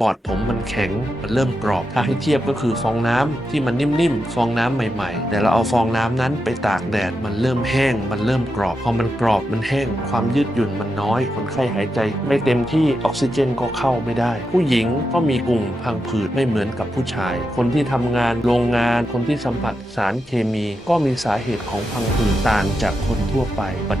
ปอดผมมันแข็ง มันเริ่มกรอบ ถ้าให้เทียบก็คือฟองน้ำที่มันนิ่มๆ ฟองน้ำใหม่ๆ แต่เราเอาฟองน้ำนั้นไปตากแดด มันเริ่มแห้ง มันเริ่มกรอบ พอมันกรอบ มันแห้ง ความยืดหยุ่นมันน้อย คนไข้หายใจ ไม่เต็มที่ออกซิเจนก็เข้าไม่ได้ ผู้หญิงก็มีกลุ่มพังผืดไม่เหมือนกับผู้ชาย คนที่ทำงานโรงงาน คนที่สัมผัสสารเคมี ก็มีสาเหตุของพังผืดต่างจากคนทั่วไป ปัจ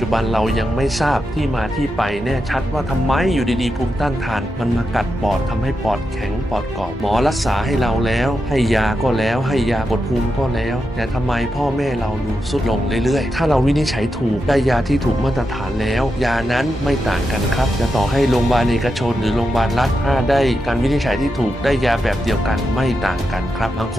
จุบันเรายังไม่ทราบที่มาที่ไปแน่ชัดว่าทำไมอยู่ดีๆภูมิต้านทาน มันมากัดปอดทำให้ปอดแข็งปอดกรอบหมอรักษาให้เราแล้ว ให้ยาก็แล้ว ให้ยาบดภูมิก็แล้ว แต่ทำไมพ่อแม่เราดูสุดลงเรื่อยๆ ถ้าเราวินิจฉัยถูกได้ยาที่ถูกมาตรฐานแล้ว ยานั้นไม่ต่างกันครับ จะต่อให้โรงพยาบาลเอกชนหรือโรงพยาบาลรัฐถ้าได้การวินิจฉัยที่ถูกได้ยาแบบเดียวกันไม่ต่างกันครับบางค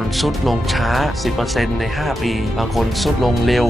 นสุดลงช้า 10%ใน 5 ปี บางคนสุดลงเร็ว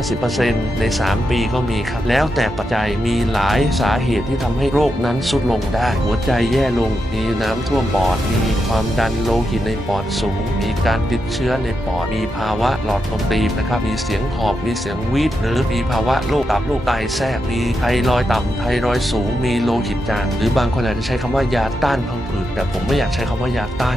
40-50%ใน 3 ปีก็มีครับ แล้วแต่ปัจจัยมีหลายสาเหตุที่ทำให้โรคนั้นสุดลงได้ หัวใจแย่ลงมีน้ำท่วมปอด มีความดันโลหิตในปอดสูง มีการติดเชื้อในปอด มีภาวะหลอดลมตีบนะครับ มีเสียงหอบ มีเสียงวีดหรือมีภาวะโรคตับโรคไตแทรก มีไทรอยต่ำไทรอยสูง มีโลหิตจาง หรือบางคนอาจจะใช้คำว่ายาต้านพัง แต่ผมไม่อยากใช้คำว่ายาต้าน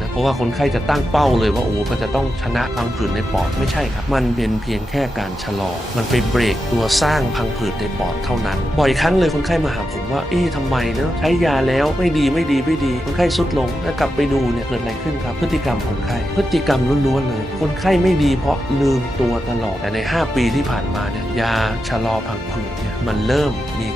นะ เพราะว่าคนไข้จะตั้งเป้าเลยว่าโอ้มันจะต้องชนะพังผืดในปอดไม่ใช่ครับ มันเป็นเพียงแค่การชะลอ มันไปเบรกตัวสร้างพังผืดในปอดเท่านั้นบ่อยครั้งเลยคนไข้มาหาผมว่าเอ๊ะทำไมเนะใช้ยาแล้วไม่ดีไม่ดีไม่ดี คนไข้สุดลงแล้วกลับไปดูเนี่ยเกิดอะไรขึ้นครับ พฤติกรรมคนไข้พฤติกรรมล้วนๆเลย คนไข้ไม่ดีเพราะลืมตัวตลอดแต่ใน 5 ปีที่ผ่านมาเนี่ยยาชะลอพังผืดเนี่ยมันเริ่มมี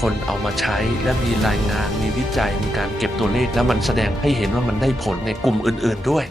คนเอามาใช้และมีรายงานมีวิจัยมีการเก็บตัวเลขแล้วมันแสดงให้เห็นว่ามันได้ผลในกลุ่มอื่น ๆด้วย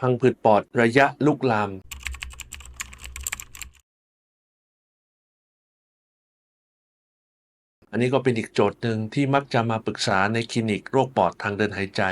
พังผืดปอดระยะลุกลามอันนี้ก็เป็นอีกโจทย์หนึ่งที่มักจะมาปรึกษาในคลินิกโรคปอดทางเดินหายใจ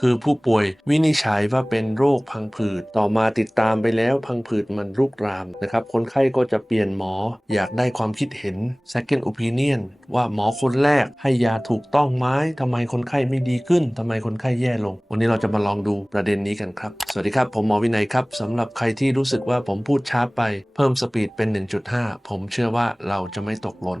คือผู้ป่วยวินิจฉัยว่าเป็นโรคพังผืด ต่อมาติดตามไปแล้วพังผืดมันรุกรามนะครับ คนไข้ก็จะเปลี่ยนหมอ อยากได้ความคิดเห็น second opinion ว่าหมอคนแรกให้ยาถูกต้องไหมทำไมคนไข้ไม่ดีขึ้นทำไมคนไข้แย่ลง วันนี้เราจะมาลองดูประเด็นนี้กันครับ สวัสดีครับ ผมหมอวินัยครับสำหรับใครที่รู้สึกว่าผมพูดช้าไป เพิ่มสปีดเป็น 1.5 ผมเชื่อว่าเราจะไม่ตกหล่น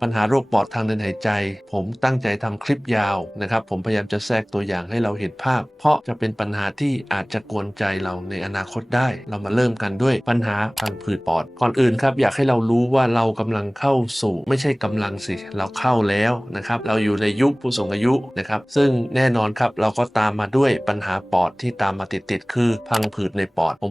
ปัญหาโรคปอดทางเดินหายใจ ผมตั้งใจทำคลิปยาวนะครับผมพยายามจะแทรกตัวอย่างให้เราเห็นภาพเพราะจะเป็นปัญหาที่อาจจะกวนใจเราในอนาคตได้ เรามาเริ่มกันด้วยปัญหาพังผืดปอด ก่อนอื่นครับอยากให้เรารู้ว่าเรากำลังเข้าสู่ ไม่ใช่กำลังสิ เราเข้าแล้วนะครับ เราอยู่ในยุคผู้สูงอายุนะครับ ซึ่งแน่นอนครับเราก็ตามมาด้วยปัญหาปอดที่ตามมาติดๆคือพังผืดในปอด ผม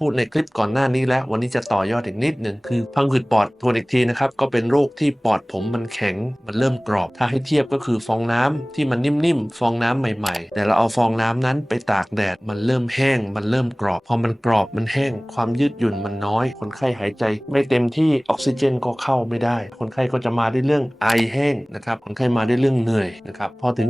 พูดในคลิปก่อนหน้านี้แล้ว วันนี้จะต่อยอดอีกนิดหนึ่งคือพังผืดปอดทวนอีกทีนะครับก็เป็นโรคที่ปอดผมมันแข็งมันเริ่มกรอบ ถ้าให้เทียบก็คือฟองน้ำที่มันนิ่มๆฟองน้ำใหม่ๆ แต่เราเอาฟองน้ำนั้นไปตากแดดมันเริ่มแห้ง มันเริ่มกรอบ พอมันกรอบมันแห้ง ความยืดหยุ่นมันน้อย คนไข้หายใจ ไม่เต็มที่ออกซิเจนก็เข้าไม่ได้ คนไข้ก็จะมาด้วยเรื่องไอแห้งนะครับคนไข้มาด้วยเรื่องเหนื่อยนะครับพอถึง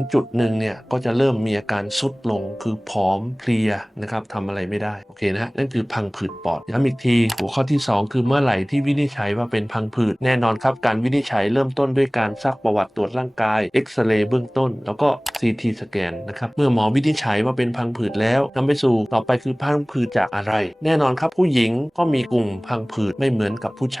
จุดหนึ่งเนี่ยก็จะเริ่มมีอาการสุดลงคือผอมเพลียนะครับทำอะไรไม่ได้โอเคนะนั่นคือพังผืดปอดย้ำอีกทีหัวข้อที่ 2 คือเมื่อไหร่ที่วินิจฉัยว่าเป็นพังผืดแน่นอนครับการวินิจฉัยเริ่มต้นด้วยการซักประวัติตรวจร่างกายเอ็กซเรย์เบื้องต้น แล้วก็ CT สแกนนะครับเมื่อหมอวินิจฉัยว่าเป็นพังผืดแล้วนำไปสู่ต่อไปคือพังผืดจากอะไร แน่นอนครับผู้หญิงก็มีกลุ่มพังผืดไม่เหมือนกับผู้ช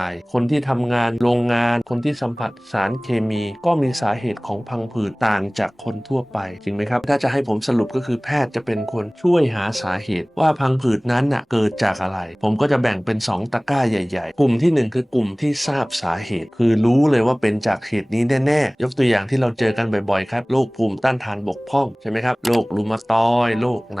าย คนที่ทำงานโรงงาน คนที่สัมผัสสารเคมี ก็มีสาเหตุของพังผืดต่างจากคนทั่วไปจริงไหมครับ ถ้าจะให้ผมสรุปก็คือแพทย์จะเป็นคนช่วยหาสาเหตุ ว่าพังผืดนั้นน่ะเกิดจากอะไร ผมก็จะแบ่งเป็น 2 ตะกร้าใหญ่ ๆ กลุ่มทีหนึ่1 คือกลุ่มที่ทราบสาเหตุ คือรู้เลยว่าเป็นจากเหตุนี้แน่ๆยกตัวอย่างที่เราเจอกันบ่อยๆครับโรคภูมิต้านทานบกพร่องใช่ไหมครับโรครูมาตอยด์โรคห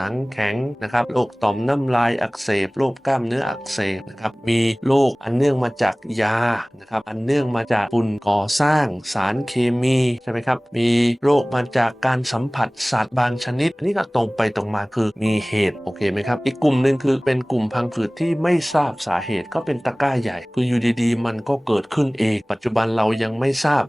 นังแข็งนะครับโรคต่อมน้ำลายอักเสบโรคกล้ามเนื้ออักเสบนะครับมีโรคอันเนื่องมาจากยานะครับอันเนื่องมาจากฝุ่นก่อสร้างสารเคมีใช่ไหมครับมีโรคมาจากการสัมผัสสัตว์บางชนิดอันนี้ก็ตรงไปตรงมาคือมีเหตุโอเคไหมครับอีกกลุ่มหนึ่งคือเป็นกลุ่มพังผืดที่ไม่ทราบสาเหตุก็เป็นตะกร้าใหญ่ คืออยู่ดีๆ มันก็เกิดขึ้นเอง ปัจจุบันเรายังไม่ทราบ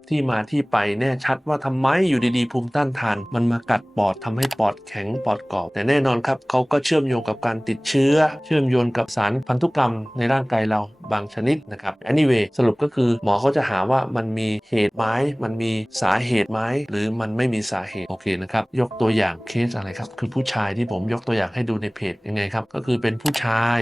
ที่มาที่ไปแน่ชัดว่าทำไมอยู่ดีๆ ภูมิต้านทาน มันมากัดปอดทำให้ปอดแข็งปอดกอบ แต่แน่นอนครับเขาก็เชื่อมโยงกับการติดเชื้อ เชื่อมโยงกับสารพันธุกรรมในร่างกายเราบางชนิดนะครับ anyway สรุปก็คือหมอเขาจะหาว่ามันมีเหตุไหมมันมีสาเหตุไหมหรือมันไม่มีสาเหตุโอเคนะครับยกตัวอย่างเคสอะไรครับคือผู้ชายที่ผมยกตัวอย่างให้ดูในเพจยังไงครับก็คือเป็นผู้ชาย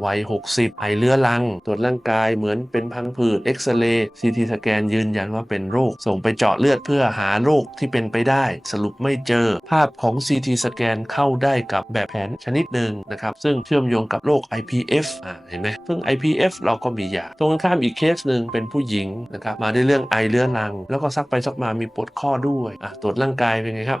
วัย 60ไอเรื้อรัง ตรวจร่างกายเหมือนเป็นพังผืดเอ็กซเรย์ซีทีสแกนยืนยันว่าเป็นโรค ส่งไปเจาะเลือดเพื่อหาโรคที่เป็นไปได้ สรุปไม่เจอ ภาพของ CT สแกนเข้าได้กับแบบแผนชนิดหนึ่งนะครับซึ่งเชื่อมโยงกับโรค IPF อ่าเห็นไหมซึ่ง IPF เราก็มียาตรงข้ามอีกเคสหนึ่งเป็นผู้หญิงนะครับมาด้วยเรื่องไอเรื้อรัง แล้วก็ซักไปซักมามีปวดข้อด้วยอะตรวจร่างกายเป็นไงครับ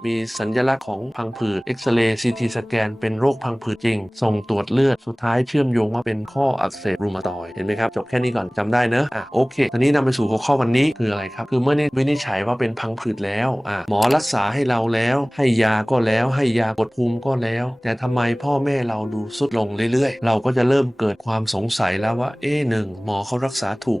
มีสัญลักษณ์ของพังผืดเอ็กซเรย์ซีทีสแกนเป็นโรคพังผืดจริง ส่งตรวจเลือดสุดท้ายเชื่อมโยงว่าเป็นข้ออักเสบรูมาตอยเห็นไหมครับ จบแค่นี้ก่อนจำได้เนอะอะโอเคทีนี้นำไปสู่หัวข้อวันนี้คืออะไรครับ คือเมื่อนี้วินิจฉัยว่าเป็นพังผืดแล้วอะหมอรักษาให้เราแล้ว ให้ยาก็แล้วให้ยากดภูมิก็แล้ว แต่ทำไมพ่อแม่เราดูสุดลงเรื่อยๆ เราก็จะเริ่มเกิดความสงสัยแล้วว่าเอ๊หนึ่งหมอเขารักษาถูก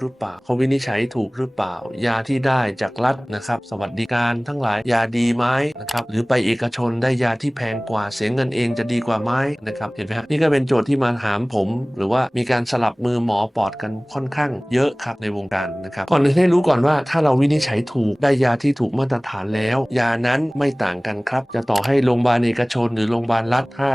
หรือเปล่าเขาวินิจฉัยถูกหรือเปล่า ยาที่ได้จากรัฐนะครับ สวัสดิการทั้งหลายยาดีไหมนะครับหรือไปเอกชนได้ยาที่แพงกว่าเสียเงินเองจะดีกว่าไหมนะครับเห็นไหมครับนี่ก็เป็นโจทย์ที่มาถามผม หรือว่ามีการสลับมือหมอปอดกันค่อนข้างเยอะครับในวงการนะครับก่อนอื่นให้รู้ก่อนว่าถ้าเราวินิจฉัยถูกได้ยาที่ถูกมาตรฐานแล้ว ยานั้นไม่ต่างกันครับ จะต่อให้โรงพยาบาลเอกชนหรือโรงพยาบาลรัฐถ้า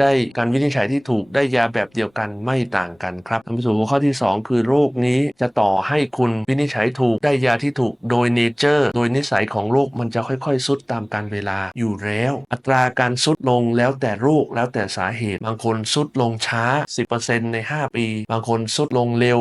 ได้การวินิจฉัยที่ถูกได้ยาแบบเดียวกันไม่ต่างกันครับนำไปสู่หัวข้อที่ 2 คือโรคนี้จะต่อให้คุณวินิจฉัยถูกได้ยาที่ถูกโดยเนเจอร์โดยนิสัยของโรคมันจะค่อยๆสุดตามการเวลาอยู่แล้ว อัตราการสุดลงแล้วแต่โรคแล้วแต่สาเหตุ บางคนสุดลงช้า 10%ใน 5 ปี บางคนสุดลงเร็ว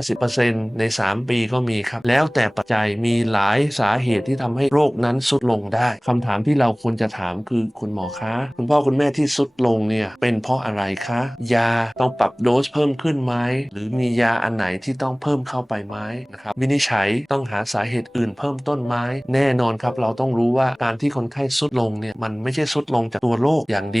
40-50%ใน 3 ปีก็มีครับ แล้วแต่ปัจจัยมีหลายสาเหตุที่ทำให้โรคนั้นสุดลงได้คำถามที่เราควรจะถามคือคุณหมอคะคุณพ่อคุณแม่ที่สุดลงเนี่ยเป็นเพราะอะไรคะ ยาต้องปรับโดสเพิ่มขึ้นไหมหรือมียาอันไหนที่ต้องเพิ่มเข้าไปไหมนะครับวินิจฉัยต้องหาสาเหตุอื่นเพิ่มต้นไหมแน่นอนครับ เราต้องรู้ว่าการที่คนไข้สุดลงเนี่ยมันไม่ใช่สุดลงจากตัวโรคอย่างเ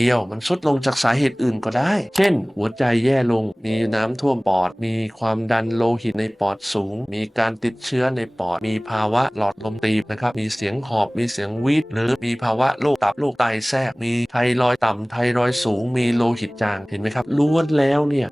ดียว มันสุดลงจากสาเหตุอื่นก็ได้ เช่น หัวใจแย่ลง มีน้ำท่วมปอด มีความดันโลหิตในปอดสูง มีการติดเชื้อในปอด มีภาวะหลอดลมตีบนะครับมีเสียงหอบมีเสียงวีดหรือมีภาวะโรคตับโรคไตแทรกมีไทรอยต่ำไทรอยสูงมีโลหิตจางเห็นไหมครับล้วนแล้วเนี่ย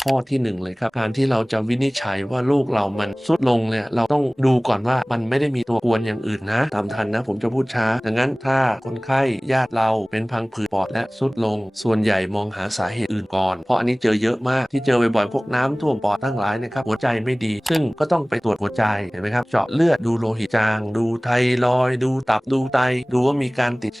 ข้อที่หนึ่งเลยครับ การที่เราจะวินิจฉัยว่าลูกเรามันสุดลงเนี่ยเราต้องดูก่อนว่ามันไม่ได้มีตัวกวนอย่างอื่นนะ ตามทันนะ ผมจะพูดช้า ดังนั้นถ้าคนไข้ญาติเราเป็นพังผืดปอดและสุดลง ส่วนใหญ่มองหาสาเหตุอื่นก่อน เพราะอันนี้เจอเยอะมากที่เจอบ่อยๆพวกน้ำท่วมปอดทั้งหลายนะครับหัวใจไม่ดี ซึ่งก็ต้องไปตรวจหัวใจเห็นไหมครับเจาะเลือดดูโลหิตจาง ดูไทรอยด์ดูตับดูไต ดูว่ามีการติดเ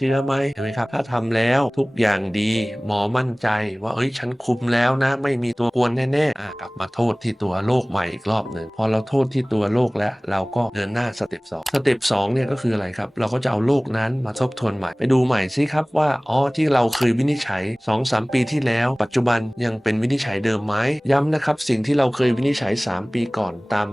ชื้อไหมเห็นไหมครับ ถ้าทำแล้วทุกอย่างดี หมอมั่นใจว่าเอ้ยฉันคุมแล้วนะ ไม่มีตัวกวนแน่ๆกลับมาโทษที่ตัวโรคใหม่อีกรอบหนึ่งพอเราโทษที่ตัวโรคแล้วเราก็เดินหน้าสเต็ปสองสเต็ปสองเนี่ยก็คืออะไรครับ เราก็จะเอาโรคนั้นมาทบทวนใหม่ ไปดูใหม่สิครับว่าอ๋อที่เราเคยวินิจฉัย 2-3 ปีที่แล้ว ปัจจุบันยังเป็นวินิจฉัยเดิมไหมย้ำนะครับ สิ่งที่เราเคยวินิจฉัย 3 ปีก่อนตาม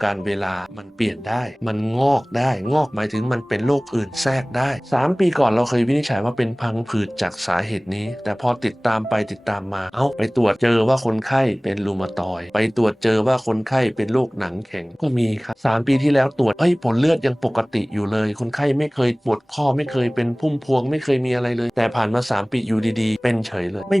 การเวลามันเปลี่ยนได้ มันงอกได้งอกหมายถึงมันเป็นโรคอื่นแทรกได้ 3 ปีก่อนเราเคยวินิจฉัยว่าเป็นพังผืดจากสาเหตุนี้ แต่พอติดตามไปติดตามมาเอ้าไปตรวจเจอว่าคนไข้เป็นรูมาตอย ไปตรวจเจอว่าคนไข้เป็นโรคหนังแข็งก็มีครับสามปีที่แล้วตรวจเอ้ยผลเลือดยังปกติอยู่เลย คนไข้ไม่เคยปวดข้อไม่เคยเป็นพุ่มพวง ไม่เคยมีอะไรเลย แต่ผ่านมา 3 ปีอยู่ดีๆ เป็นเฉยเลย ไม่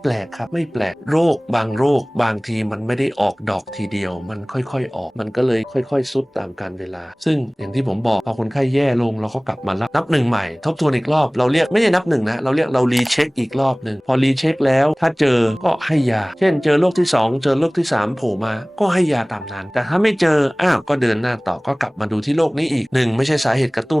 แปลกครับ ไม่แปลกโรคบางโรค บางทีมันไม่ได้ออกดอกทีเดียว มันค่อยๆออก มันก็เลยค่อยๆสุดตามการเวลา ซึ่งอย่างที่ผมบอกพอคนไข้แย่ลงเราก็กลับมารับนับหนึ่งใหม่ ทบทวนอีกรอบเราเรียกไม่ใช่นับหนึ่งนะเราเรียกเรารีเช็คอีกรอบหนึ่งพอรีเช็คแล้วถ้าเจอก็ให้ยา เช่น เจอโรคที่ 2 เจอโรคที่3โผล่มาก็ให้ยาตามนั้น แต่ถ้าไม่เจออ้าวก็เดินหน้าต่อก็กลับมาดูที่โรคนี้อีก 1 ไม่ใช่สาเหตุกระตุ้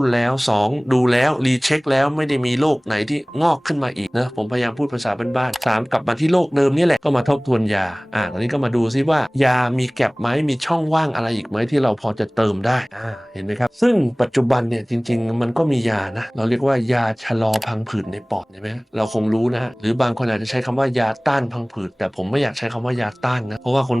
นแล้ว 2 ดูแล้วรีเช็คแล้วไม่ได้มีโรคไหนที่งอกขึ้นมาอีกนะผมพยายามพูดภาษาบ้านๆสามกลับมาที่โรคเดิมนี่แหละก็มาทบทวนยาอ่าตอนนี้ก็มาดูซิว่ายามีแก็บไหมมีช่องว่างอะไรอีกไหมที่เราพอจะเติมได้อ่าเห็นไหมครับ ซึ่งปัจจุบันเนี่ยจริง ๆ มันก็มียานะเราเรียกว่ายาชะลอพังผืดในปอดเห็นไหมเราคงรู้นะหรือบางคนอาจจะใช้คำว่ายาต้านพังผืดแต่ผมไม่อยากใช้คำว่ายาต้านนะเพราะว่าคน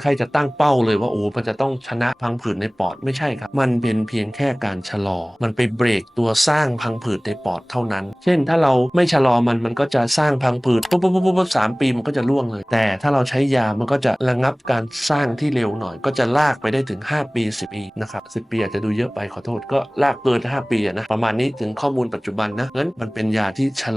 ไข้จะตั้งเป้าเลยว่าโอ้มันจะต้องชนะพังผืดในปอดไม่ใช่ครับ มันเป็นเพียงแค่การชะลอ มันไปเบรกตัวสร้างพังผืดในปอดเท่านั้น เช่น ถ้าเราไม่ชะลอมันมันก็จะสร้างพังผืดปุ๊บปุ๊บปุ๊บปุ๊บสามปีมันก็จะล่วงเลย แต่ถ้าเราใช้ยามันก็จะระงับการสร้างที่เร็วหน่อย ก็จะลากไปได้ถึง 5 ปี 10 ปีนะครับ10ปีอาจจะดูเยอะไปขอโทษก็ลากเกิน 5 ปีนะประมาณนี้ถึงข้อมูลปัจจุบันนะงั้นมันเป็นยาที่ชะ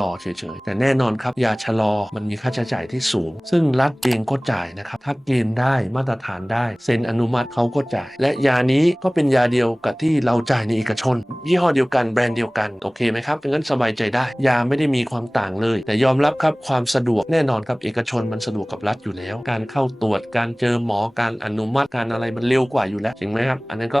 ลอเฉยๆแต่แน่นอนครับยาชะลอมันมีค่าใช้จ่ายที่สูง ซึ่งรัฐเองก็จ่ายนะครับถ้าเกณฑ์ได้มาตรฐานได้ เซ็นอนุมัติเขาก็จ่าย และยานี้ก็เป็นยาเดียวกับที่เราจ่ายในเอกชน ยี่ห้อเดียวกันแบรนด์เดียวกันโอเคไหมครับงั้นสบายใจได้ ยาไม่ได้มีความต่างเลย แต่ยอมรับครับความสะดวกแน่นอนครับเอกชนมันสะดวกกับรัฐอยู่แล้ว การเข้าตรวจการเจอหมอการอนุมัติการอะไรมันเร็วกว่าอยู่แล้วจริงไหมครับอันนั้นก็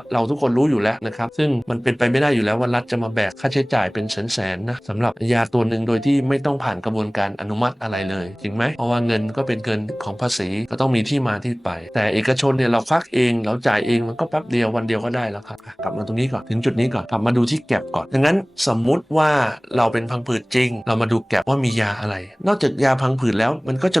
เราทุกคนรู้อยู่แล้วนะครับซึ่งมันเป็นไปไม่ได้อยู่แล้วว่ารัฐจะมาแบกค่าใช้จ่ายเป็นแสนๆนะสำหรับยาตัวหนึ่งโดยที่ไม่ต้องผ่านกระบวนการอนุมัติอะไรเลยจริงไหมเพราะว่าเงินก็เป็นเงินของภาษีก็ต้องมีที่มาที่ไป แต่เอกชนเนี่ยเราควักเองเราจ่ายเองมันก็แป๊บเดียววันเดียวก็ได้แล้วครับกลับมาตรงนี้ก่อนถึงจุดนี้ก่อนกลับมาดูที่แก็บก่อนดังนั้นสมมุติว่าเราเป็นพังผืดจริง เรามาดูแก็บว่ามียาอะไร นอกจากยาพังผืดแล้วมันก็จะ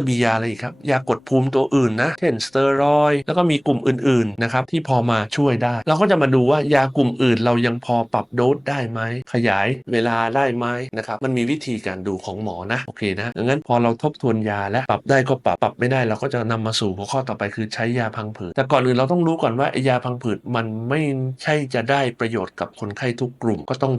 มียาอะไรอีกครับ ยากดภูมิตัวอื่นนะเช่นสเตียรอยแล้วก็มีกลุ่มอื่นๆนะครับที่พอมาช่วยได้ เราก็จะมาดูว่ายากลุ่มอื่น เรายังพอปรับโดสได้ไหมขยายเวลาได้ไหมนะครับมันมีวิธีการดูของหมอนะโอเคนะดังนั้นพอเราทบทวนยาและปรับได้ก็ปรับปรับไม่ได้เราก็จะนำมาสู่หัวข้อต่อไปคือใช้ยาพังผืด แต่ก่อนอื่นเราต้องรู้ก่อนว่าไอยาพังผืดมันไม่ใช่จะได้ประโยชน์กับคนไข้ทุกกลุ่มก็ต้อง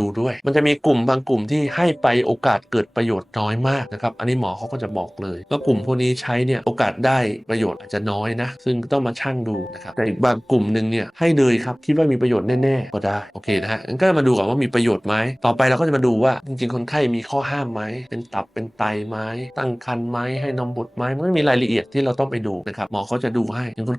ดูด้วย มันจะมีกลุ่มบางกลุ่มที่ให้ไปโอกาสเกิดประโยชน์น้อยมากนะครับ อันนี้หมอเขาก็จะบอกเลย ว่ากลุ่มพวกนี้ใช้เนี่ยโอกาสได้ประโยชน์อาจจะน้อยนะ ซึ่งต้องมาชั่งดูนะครับ แต่อีกบางกลุ่มหนึ่งเนี่ยให้เลยครับคิดว่ามีประโยชน์แน่ๆก็ได้โอเคนะฮะงั้นก็มาดูก่อนว่ามีประโยชน์ไหมต่อไปเราก็จะมาดูว่าจริงๆคนไข้มีข้อห้ามไหมเป็นตับเป็นไตไหมตั้งครรภ์ไหมให้นมบุตรไหมมันก็มีรายละเอียดที่เราต้องไปดูนะครับหมอเขาจะดูให้ อย่างคน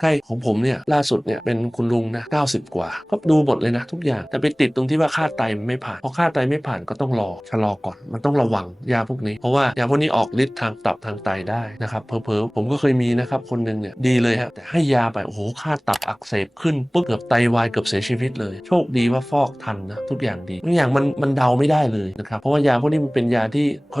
ไข้ของผมเนี่ยล่าสุดเนี่ยเป็นคุณลุงนะ90 กว่า ก็ดูหมดเลยนะทุกอย่าง แต่ไปติดตรงที่ว่าค่าไตมันไม่ผ่านพอค่าไตไม่ผ่านก็ต้องรอชะลอก่อน มันต้องระวังยาพวกนี้ เพราะว่ายาพวกนี้ออกฤทธิ์ทางตับทางไตได้นะครับเพอๆผมก็เคยมีนะครับคนหนึ่งเนี่ยดีเลยฮะแต่ให้ยาไปโอ้โหค่าตับอักเสบขึ้นปุ๊บเกือบไตวายเกือบเสียชีวิตเลย โชคดีว่าฟอกทันนะทุกอย่างดีทุกอย่างมันมันเดาไม่ได้เลยนะครับเพราะว่ายาพวกนี้มันเป็นยาที่ค่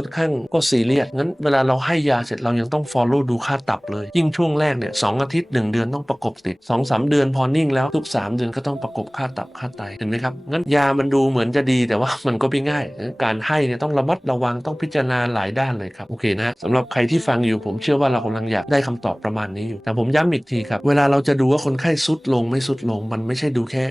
อนข้างก็ซีเรียสงั้นเวลาเราให้ยาเสร็จเรายังต้อง follow ดูค่าตับเลยยิ่งช่วงแรกเนี่ยสองอาทิตย์หนึ่งเดือนต้องประกบติด2อสเดือนพอนิ่งแล้วทุก 3 เดือนก็ต้องประกบค่าตับค่าไตเห็นไหมครับงั้นยามันดูเหมือนจะดีแต่ว่ามันก็ไม่ง่าย การให้เนี่ยต้องระมัดระวังต้องพิจารณาหลายด้านเลยครับโอเคนะสำหรับใครที่ฟังอยู่ผมเชื่อว่าเรากำลังอยากได้คำตอบประมาณนี้อยู่ แต่ผมย้ำอีกทีครับเวลาเราจะดูว่าคนไข้สุดลงไม่สุดลง มันไม่ใช่ดูแค่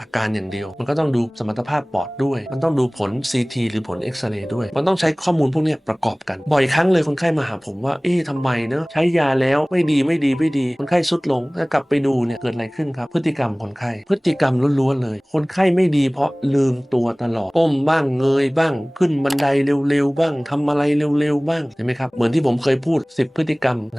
อาการอย่างเดียว มันก็ต้องดูสมรรถภาพปอดด้วย มันต้องดูผล CT หรือผลเอ็กซเรย์ด้วย มันต้องใช้ข้อมูลพวกนี้ประกอบกัน บ่อยครั้งเลยคนไข้มาหาผมว่าเอ๊ะทำไมเนอะใช้ยาแล้วไม่ดีไม่ดีไม่ดีคนไข้สุดลงถ้ากลับไปดูเนี่ยเกิดอะไรขึ้นครับ พฤติกรรมคนไข้พฤติกรรมล้วนๆเลย คนไข้ไม่ดีเพราะลืมตัวตลอดก้มบ้างเงยบ้าง ขึ้นบันไดเร็วๆบ้างทำอะไรเร็วๆบ้างเห็นไหมครับเหมือนที่ผมเคยพูด 10 พฤติกรรมน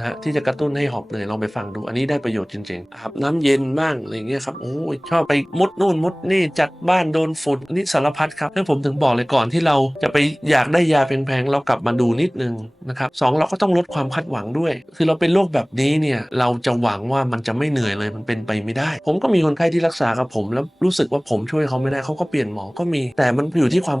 ะฮะที่จะกระตุ้นให้หอบเหนื่อยลองไปฟังดูอันนี้ได้ประโยชน์จริงๆอาบน้ำเย็นบ้างอะไรเงี้ยครับโอ้ยชอบไปมุดนู่นมุดนี่จัดบ้านโดนฝุ่นอันนี่สารพัดครับนั่นผมถึงบอกเลยก่อนที่เราจะไปอยากได้ยาแพงๆเรากลับมาดูนิดนึงนะครับสองเราก็ต้องลดความคาดหวังด้วย คือเราเป็นโรคแบบนี้เนี่ยเราจะหวังว่ามันจะไม่เหนื่อยเลยมันเป็นไปไม่ได้ ผมก็มีคนไข้ที่รักษากับผมแล้วรู้สึกว่าผมช่วยเขาไม่ได้เขาก็เปลี่ยนหมอก็มี แต่มันอยู่ที่ความ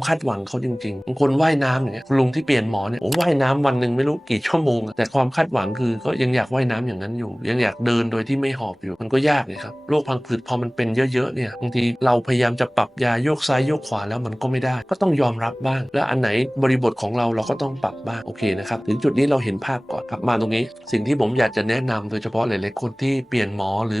คาดหวังเขาจริงๆบางคนว่ายน้ำอย่างเงี้ยคุณลุงที่เปลี่ยนหมอเนี่ยโอ้ว่ายน้ำวันหนึ่งไม่รู้กี่ชั่วโมง แต่ความคาดหวังคือก็ยังอยากว่ายน้ำอย่างนั้นอยู่ ยังอยากเดินโดยที่ไม่หอบอยู่มันก็ยากเลยครับโรคพังผืดพอมันเป็นเยอะๆเนี่ยบางทีเราพยายามจะปรับยาโยกซ้ายโยกขวาแล้วมันก็ไม่ได้ ก็ต้องยอมรับบ้าง และอันไหนบริบทของเราเราก็ต้องปรับบ้างโอเคนะครับถึงจุดนี้เราเห็นภาพก่อนกลับมาตรงนี้ สิ่งที่ผมอยากจะแนะนำโดยเฉพาะหลลายๆคนที่เปลี่ยนหมอหรือ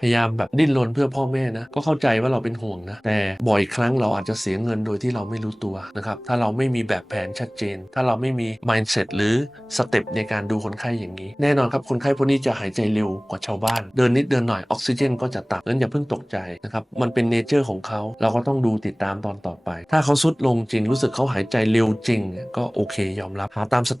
พยายามแบบดิ้นรนเพื่อพ่อแม่นะก็เข้าใจว่าเราเป็นห่วงนะแต่บ่อยครั้งเราอาจจะเสียเงินโดยที่เราไม่รู้ตัวนะครับถ้าเราไม่มีแบบแผนชัดเจน ถ้าเราไม่มี mindset หรือสเต็ปในการดูคนไข้อย่างนี้ แน่นอนครับคนไข้พวกนี้จะหายใจเร็วกว่าชาวบ้าน เดินนิดเดินหน่อยออกซิเจน ก็จะต่ำนั้นอย่าเพิ่งตกใจนะครับมันเป็นเนเจอร์ของเขาเราก็ต้องดูติดตามตอนต่อไป ถ้าเขาสุดลงจริงรู้สึกเขาหายใจเร็วจริง ก็โอเคยอมรับหาตามสเ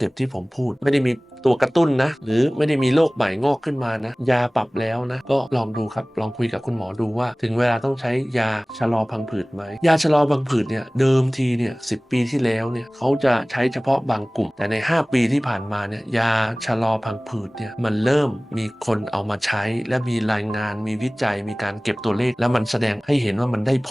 ต็ปที่ผมพูด ไม่ได้มีตัวกระตุ้นนะหรือไม่ได้มีโรคใหม่งอกขึ้นมานะยาปรับแล้วนะ ก็ลองดูครับ ลองคุยกับคุณหมอดูว่า ถึงเวลาต้องใช้ยาชะลอพังผืดไหม ยาชะลอพังผืดเนี่ยเดิมทีเนี่ยสิปีที่แล้วเนี่ยเขาจะใช้เฉพาะบางกลุ่ม แต่ใน 5 ปีที่ผ่านมาเนี่ยยาชะลอพังผืดเนี่ยมันเริ่มมีคนเอามาใช้ และมีรายงานมีวิจัยมีการเก็บตัวเลข แล้วมันแสดงให้เห็นว่ามันได้ผ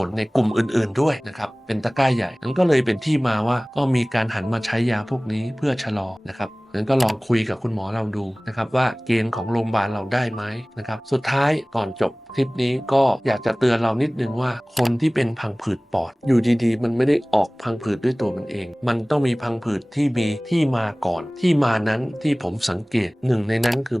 ลในกลุ่มอื่น ๆ ด้วยนะครับเป็นตะกร้าใหญ่นั้นก็เลยเป็นที่มาว่าก็มีการหันมาใช้ยาพวกนี้เพื่อชะลอนะครับงั้นก็ลองคุยกับคุณหมอเราดูนะครับว่าเกณฑ์ของโรงพยาบาลเราได้ไหมนะครับสุดท้ายก่อนจบคลิปนี้ก็อยากจะเตือนเรานิดนึงว่า คนที่เป็นพังผืดปอด อยู่ดีๆ มันไม่ได้ออกพังผืดด้วยตัวมันเอง มันต้องมีพังผืดที่มีที่มาก่อน ที่มานั้นที่ผมสังเกตหนึ่งในนั้นคือ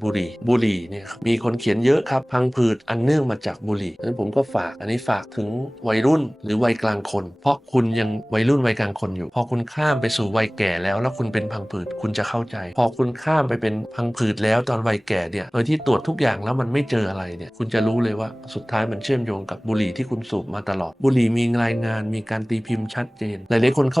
บุหรี่บุหรี่เนี่ยมีคนเขียนเยอะครับ พังผืดอันเนื่องมาจากบุหรี่นั้นผมก็ฝากอันนี้ฝากถึงวัยรุ่นหรือวัยกลางคน เพราะคุณยังวัยรุ่นวัยกลางคนอยู่ พอคุณข้ามไปสู่วัยแก่แล้ว แล้วคุณเป็นพังผืดคุณจะเข้าใจพอคุณข้ามไปเป็นพังผืดแล้วตอนวัยแก่เนี่ยโดยที่ตรวจทุกอย่างแล้วมันไม่เจออะไรเนี่ยคุณจะรู้เลยว่าสุดท้ายมันเชื่อมโยงกับบุหรี่ที่คุณสูบมาตลอด บุหรี่มีรายงานมีการตีพิมพ์ชัดเจน หลายๆคนเข้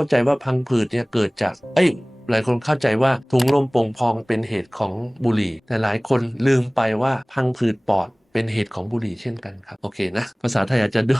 าใจว่าพังผืดเนี่ยเกิดจากเอ้ยหลายคนเข้าใจว่าถุงลมโป่งพองเป็นเหตุของบุหรี่ แต่หลายคนลืมไปว่าพังผืดปอด เป็นเหตุของบุหรี่เช่นกันครับ โอเคนะ ภาษาไทยอาจจะดู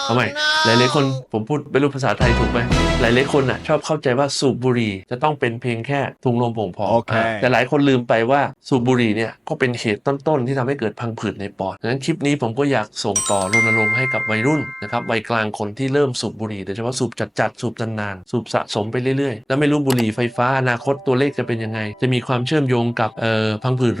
เอาใหม่หลายๆคนผมพูดไม่รู้ภาษาไทยถูกไหมหลายๆคนอะชอบเข้าใจว่าสูบบุหรี่จะต้องเป็นเพียงแค่ถุงลมโป่งพองโอเคอะแต่หลายคนลืมไปว่าสูบบุหรี่เนี่ยก็เป็นเหตุต้นๆที่ทำให้เกิดพังผืดในปอดดังนั้นคลิปนี้ผมก็อยากส่งต่อรณรงค์ให้กับวัยรุ่นนะครับวัยกลางคนที่เริ่มสูบบุหรี่โดยเฉพาะสูบจัดๆสูบนานๆสูบสะสมไปเรื่อยๆ แล้วไม่รู้บุหรี่ไฟฟ้าอนาคตตัวเลขจะเป็นยังไง จะมีความเชื่อมโยงกับเอ่อพังผืดห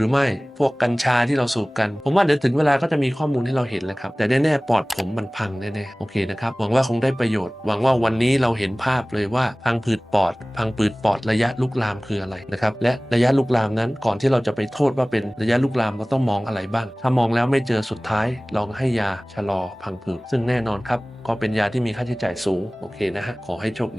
รือไม่ พวกกัญชาที่เราสูบกัน ผมว่าเดี๋ยวถึงเวลาก็จะมีข้อมูลให้เราเห็นแหละครับ แต่แน่ๆปอดผมมันพังแน่ๆโอเคนะครับหวังว่าคงได้ประโยชน์หวังว่าวันนี้เราเห็นภาพเลยว่าพังผืดปอด พังผืดปอดระยะลุกลามคืออะไรนะครับและระยะลุกลามนั้นก่อนที่เราจะไปโทษว่าเป็นระยะลุกลามเราต้องมองอะไรบ้าง ถ้ามองแล้วไม่เจอสุดท้ายลองให้ยาชะลอพังผืดซึ่งแน่นอนครับก็เป็นยาที่มีค่าใช้จ่ายสูง โอเคนะฮะ ขอให้โชค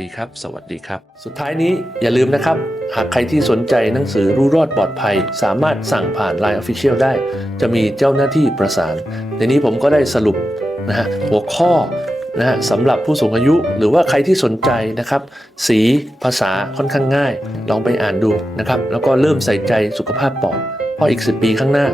ดีครับ สวัสดีครับ สุดท้ายนี้อย่าลืมนะครับ หากใครที่สนใจหนังสือรู้รอดปลอดภัย สามารถสั่งผ่าน Line Official ได้ จะมีเจ้าหน้าที่ประสาน ในนี้ผมก็ได้สรุปนะฮะหัวข้อนะฮะสำหรับผู้สูงอายุหรือว่าใครที่สนใจนะครับ สีภาษาค่อนข้างง่าย ลองไปอ่านดูนะครับ แล้วก็เริ่มใส่ใจสุขภาพปอดเพราะอีก 10 ปีข้างหน้า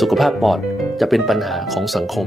สุขภาพปอดจะเป็นปัญหาของสังคม